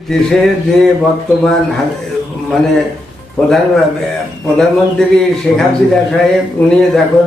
দেশের যে বর্তমান মানে প্রধান, প্রধানমন্ত্রী শেখ হাসিনা সাহেব, উনি যখন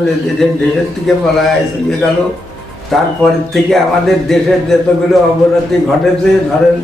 দেশের থেকে পলায় চলে গেল, তারপর থেকে আমাদের দেশের যতগুলো অবনতি ঘটেছে, ধরেন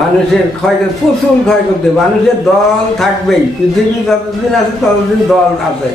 মানুষের ক্ষয় প্রচুর ক্ষয় করতে মানুষের দল থাকবেই, পৃথিবী যতদিন আছে, ততদিন দল আছে।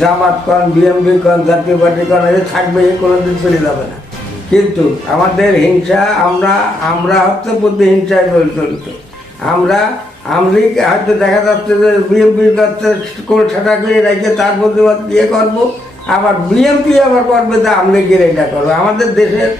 জামাত কন বিএমপি কন, জাতীয় পার্টি কন, এ থাকবে কোনোদিন চলে যাবে না। কিন্তু আমাদের হিংসা আমরা আমরা হচ্ছে প্রতিহিংসায় জড়িত। আমরা আমলিগ হয়তো দেখা যাচ্ছে যে বিএনপির কাছে কোন করে রেখে তার প্রতিবাদ ইয়ে করব। আবার বিএনপি আবার করবে যে আমলিগের এটা করব। আমাদের দেশের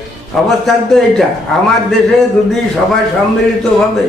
অবস্থান তো এটা আমার দেশে যদি সবাই সম্মিলিতভাবে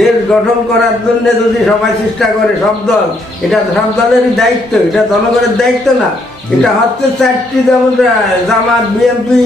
দেশ গঠন করার জন্য যদি সবাই চেষ্টা করে সব দল, এটা সব দলেরই দায়িত্ব, এটা জনগণের দায়িত্ব না। এটা হচ্ছে চারটি যেমন জামাত, বিএনপি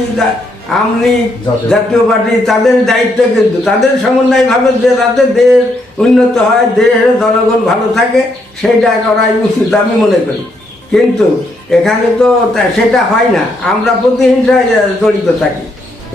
আমলি জাতীয়- পার্টি তাদের দায়িত্ব কিন্তু তাদের সমন্বয় ভাবে যে যাতে দেশ উন্নত হয় দেশের জনগণ ভালো থাকে সেটা করাই উচিত আমি মনে করি। কিন্তু এখানে তো সেটা হয় না। আমরা প্রতিহিংসায় জড়িত থাকি।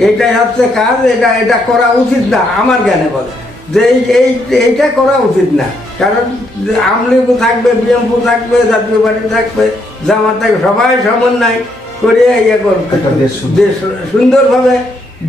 এটাই হচ্ছে কাজ এটা এটা করা উচিত না আমার জ্ঞানে বলে। যে এই এই এইটা করা উচিত না। কারণ আমলিগু থাকবে বিএমপু থাকবে জাতীয় পার্টি থাকবে জামাত থাকবে সবাই সমন্বয়। করে ইয়ে দেশ সুন্দরভাবে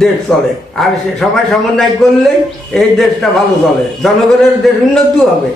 দেশ চলে। আর সে সবাই সমন্বয় করলেই এই দেশটা ভালো চলে। জনগণের দেশ উন্নতি হবে।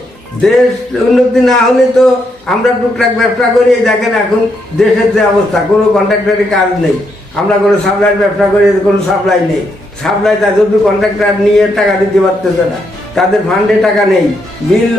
দেশ উন্নতি না হলে তো আমরা টুকটাক ব্যবসা করি। দেখেন এখন দেশের যে অবস্থা কোনো কন্ট্রাক্টারি কাজ নেই। আমরা কোনো সাপ্লাই ব্যবসা করি কোনো সাপ্লাই নেই। সাপ্লাই তা যদি কন্ট্রাক্টার নিয়ে টাকা দিতে পারতেছে না। তাদের ফান্ডে টাকা নেই। বিল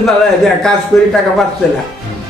কাজ করে টাকা পাচ্ছে না।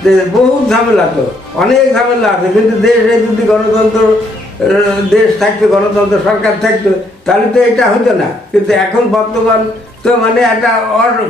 যে বহুত ঝামেলা তো। অনেক ঝামেলা আছে কিন্তু দেশে যদি গণতন্ত্র দেশ থাকতো গণতন্ত্র সরকার থাকতো তাহলে তো এটা হতো না। কিন্তু এখন বর্তমান তো মানে একটা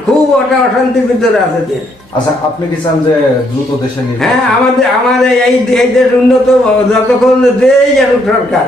খুব একটা অশান্তির ভিতরে আছে দেশ। আচ্ছা আপনি কি চান যে দ্রুত দেশে হ্যাঁ আমাদের আমাদের এই এই দেশ উন্নত যতক্ষণ যেই জানুক সরকার।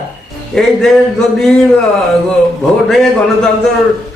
এই দেশ যদি ভোট গণতন্ত্র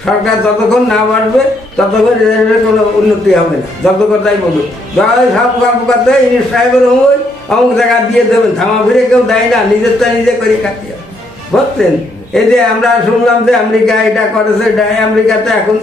সরকার যতক্ষণ না বাড়বে, ততক্ষণ দেশের কোনো উন্নতি হবে না। যত কথাই বলুন যারা সব গল্প করতে ইংলিশ সাহেবের অমুক অমুক জায়গা দিয়ে দেবেন। থামা ফিরে কেউ দেয় না, নিজেরটা নিজে করে খাতে হবে বুঝছেন? এই যে আমরা শুনলাম যে আমেরিকা এটা করেছে, এটা আমেরিকাতে এখন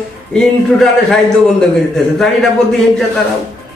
ইন টোটালে সাহিত্য বন্ধ করে দিতেছে। তার এটা প্রতিহিংসা তারা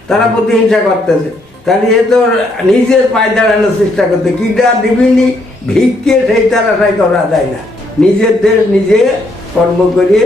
তারা প্রতিহিংসা করতেছে। তাহলে এ তো নিজের পায়ে দাঁড়ানোর চেষ্টা করতে কিটা দিবিনি ভিক্ষে সেই তারা সাই করা যায় না নিজের দেশ নিজে কর্ম করে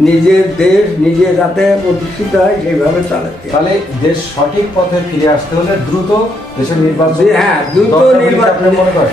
নিজের দেশ নিজে যাতে প্রতিষ্ঠিত হয় সেইভাবে হবে। তাহলে দেশ সঠিক পথে ফিরে আসতে হলে দ্রুত দেশের নির্বাচন হ্যাঁ দ্রুত নির্বাচন?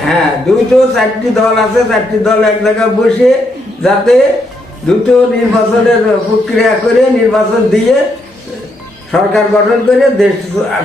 হ্যাঁ দ্রুত চারটি দল আছে চারটি দল এক জায়গায় বসে যাতে দ্রুত নির্বাচনের প্রক্রিয়া করে নির্বাচন দিয়ে সরকার গঠন করে দেশ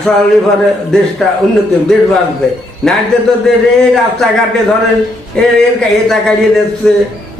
চলালে পরে দেশটা উন্নতি দেশ বাঁচবে। নাইতে তো দেশে এই রাস্তাঘাটে ধরেন এর এটা কাড়িয়ে দিচ্ছে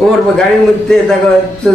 ওর গাড়ির মধ্যে দেখা হচ্ছে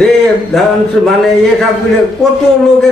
রেপ ধ্বংস মানে এসবগুলো কত লোকে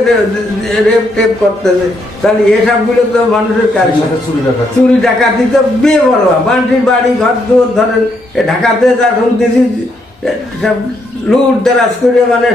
রেপ টেপ করতেছে। তাহলে এসবগুলো তো মানুষের কাজ চুরি ডাকাতি। তো বে বড় বান্টির বাড়ি ঘর দুয়ার ধরেন এ ঢাকাতে যা শুনতেছি সব লুট দারাজ করে মানে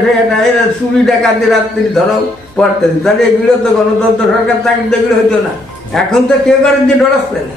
এরা চুরি ডাকাতি রাত্রি ধরাও পড়তেছে। তাহলে এগুলো তো গণতন্ত্র সরকার থাকলে এগুলো হইতো না। এখন তো কেউ কারোর দিয়ে ডরাচ্ছে না।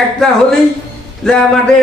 একটা হলেই যা মাঠে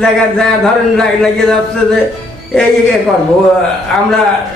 জায়গায় যা ধরেন লাগ- লাগিয়ে যাচ্ছে যে এই করব আমরা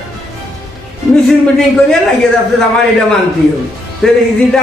মিছিল মিটিং করে লাগিয়ে যাচ্ছে যে আমার এটা মানতেই হবে। যেটা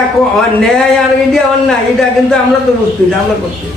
ন্যায় আর এটা অন্যায় এটা কিন্তু আমরা তো বুঝতে না আমরা করতে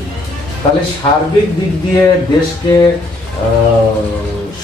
তাহলে সার্বিক দিক দিয়ে দেশকে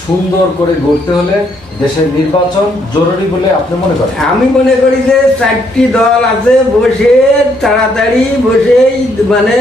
সুন্দর করে গড়তে হলে দেশের নির্বাচন জরুরি বলে আপনি মনে করেন? আমি মনে করি যে চারটি দল আছে, বসে তাড়াতাড়ি বসেই মানে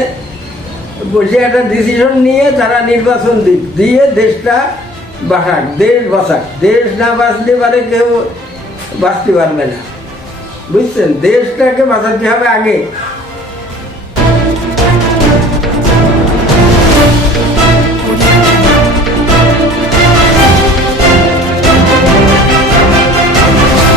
বসে একটা ডিসিশন নিয়ে তারা নির্বাচন দিক দিয়ে দেশটা বাঁচাক, দেশ বাঁচাক। দেশ না বাঁচতে পারে কেউ বাঁচতে পারবে না। বুঝছেন? দেশটাকে বাঁচাতে হবে আগে।